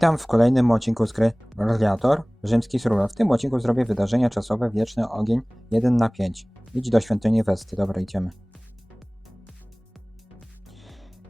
Witam w kolejnym odcinku z gry Radiator Rzymski Survival. W tym odcinku zrobię wydarzenia czasowe Wieczny Ogień 1 na 5. Idź do świątyni Westy. Dobra, idziemy.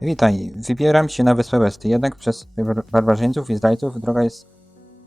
Witaj, wybieram się na wyspę Westy, jednak przez bar- barbarzyńców i zdrajców droga jest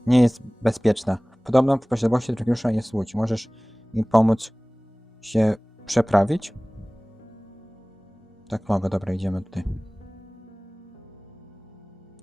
nie jest bezpieczna. Podobno w posiadłości Drogiusza jest łódź. Możesz mi pomóc się przeprawić? Tak mogę, dobra, idziemy tutaj.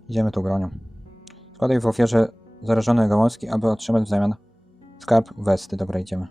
Idziemy tu bronią. Składaj w ofierze zarażone gałązki, aby otrzymać w zamian skarb Westy. Dobra, idziemy.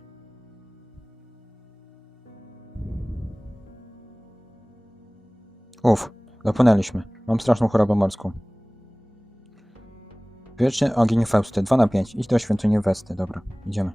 Uf, dopłynęliśmy. Mam straszną chorobę morską. Wieczny ogień Fausty, 2 na 5. Idź do świątyni Westy. Dobra, idziemy.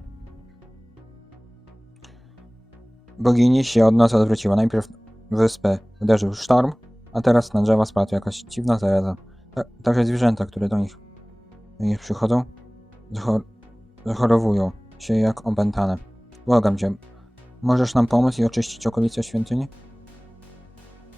Bogini się od nas odwróciła. Najpierw wyspę uderzył sztorm, a teraz na drzewa spadła jakaś dziwna zaraza. Ta, także zwierzęta, które do nich, do nich przychodzą, zachor zachorowują się jak opętane. Błagam cię, możesz nam pomóc i oczyścić okolice świątyni?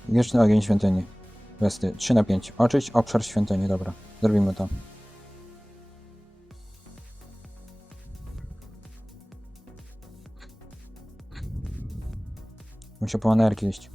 Wieczny ogień świątyni. Westy, 3 na 5. Oczyść obszar świątyni, dobra. Zrobimy to. Muszę po energię iść.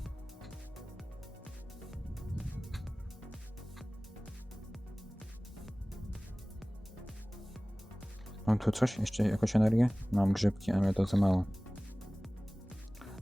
Tu coś? Jeszcze jakąś energię? Mam grzybki, ale to za mało.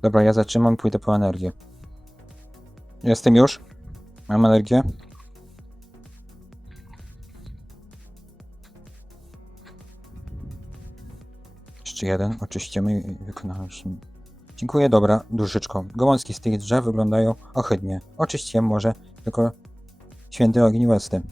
Dobra, ja zatrzymam, pójdę po energię. Jestem już. Mam energię. Jeszcze jeden. Oczyścimy i wykonaliśmy. Dziękuję, dobra, duszyczko. Gałązki z tych drzew wyglądają ohydnie. Oczyściłem może tylko święty ogień Westy.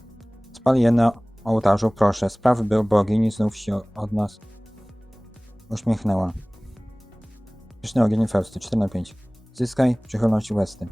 Spal je na ołtarzu, proszę. Spraw, by bogini znów się od nas uśmiechnęła. Wieczny ogień Fausty, 4 na 5. Zyskaj przychylność Westy.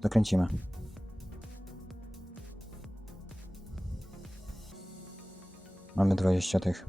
Dokręcimy. Mamy 20 tych.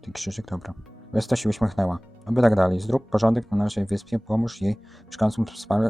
Ty krzyżyk, dobra. Westa się uśmiechnęła. Aby tak dalej. Zrób porządek na naszej wyspie, pomóż jej mieszkańcom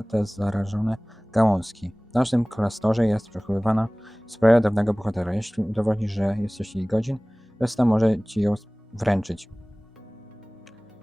te zarażone gałązki. W naszym klasztorze jest przechowywana sprawa dawnego bohatera. Jeśli udowodnisz, że jesteś jej godzin, Westa może ci ją wręczyć.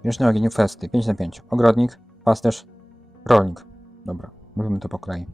Wieczny ogień Festy, 5 na 5. Ogrodnik, pasterz, rolnik. Dobra, mówimy to po kolei.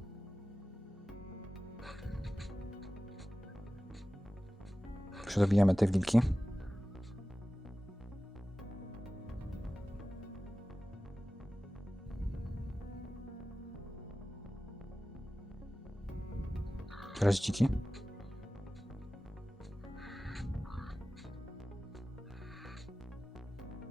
Przezabijamy te wilki. Teraz dziki.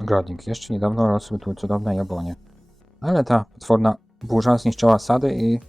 Ogrodnik. Jeszcze niedawno rosły tu cudowne jabłonie. Ale ta potworna burza zniszczyła sady i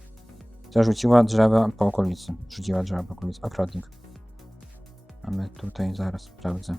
zarzuciła drzewa po okolicy. Rzuciła drzewa po okolicy. Ogrodnik. Mamy tutaj, zaraz sprawdzę.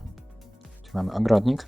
Tu mamy ogrodnik.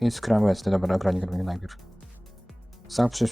I West. Dobra, ogrodnik robimy najpierw. Staw przy,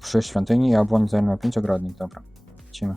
przy świątyni, jabłoń 0 na 5 ogrodnik. Dobra. Lecimy.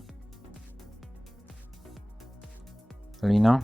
Lina.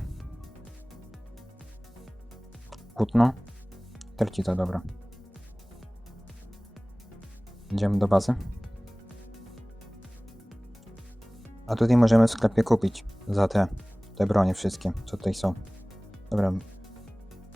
Płótno. Tercita, dobra. Idziemy do bazy. A tutaj możemy w sklepie kupić za te, te bronie wszystkie, co tutaj są. Dobra.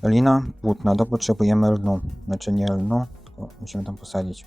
Lina, płótno, to potrzebujemy lnu. Znaczy nie lnu, tylko musimy tam posadzić.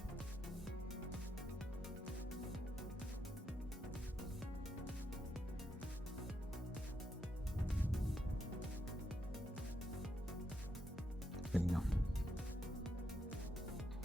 Lina.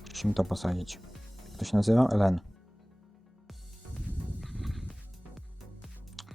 Musimy to posadzić. To się nazywa? Elen.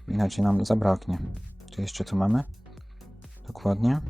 Inaczej nam zabraknie. Tu jeszcze co mamy? Dokładnie.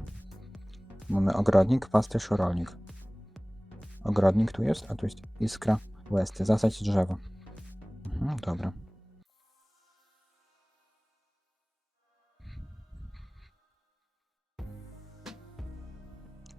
Mamy ogrodnik, rolnik. Ogrodnik tu jest, a tu jest iskra Westy. Zasadź drzewo. Mhm, dobra.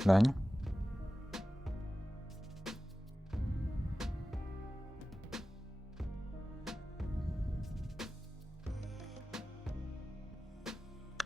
Leń.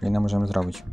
Ile możemy zrobić?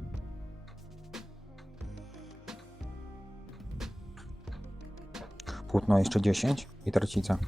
Płótno jeszcze 10 i tarcica.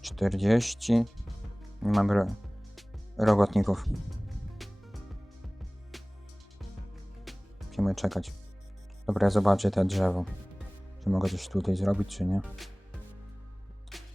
Czterdzieści. Nie mamy ro robotników. Musimy czekać. Dobra, zobaczę te drzewo. Czy mogę coś tutaj zrobić, czy nie?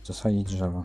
Zasadzić drzewo.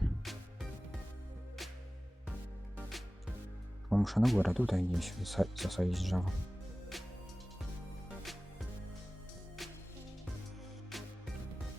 Muszę na górę, tutaj gdzieś zasa- zasadzić drzewo.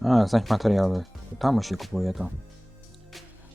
A, znajdź materiały. Tam się kupuje to.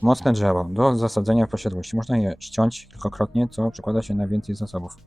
Mocne drzewo. Do zasadzenia w posiadłości. Można je ściąć kilkakrotnie, co przekłada się na więcej zasobów.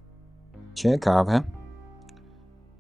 Ciekawe.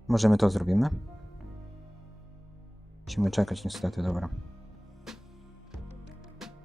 Możemy to zrobimy? Musimy czekać niestety, dobra.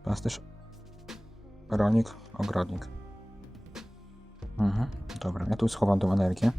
Pasterz, rolnik, ogrodnik. Mhm, dobra, ja tu schowam tą energię.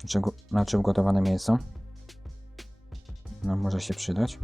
Znaczy, go- ugotowane mięso. No, może się przydać.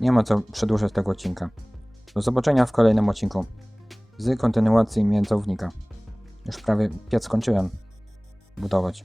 Nie ma co przedłużać tego odcinka. Do zobaczenia w kolejnym odcinku z kontynuacji mięsownika. Już prawie piec skończyłem budować.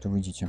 Tu widzicie.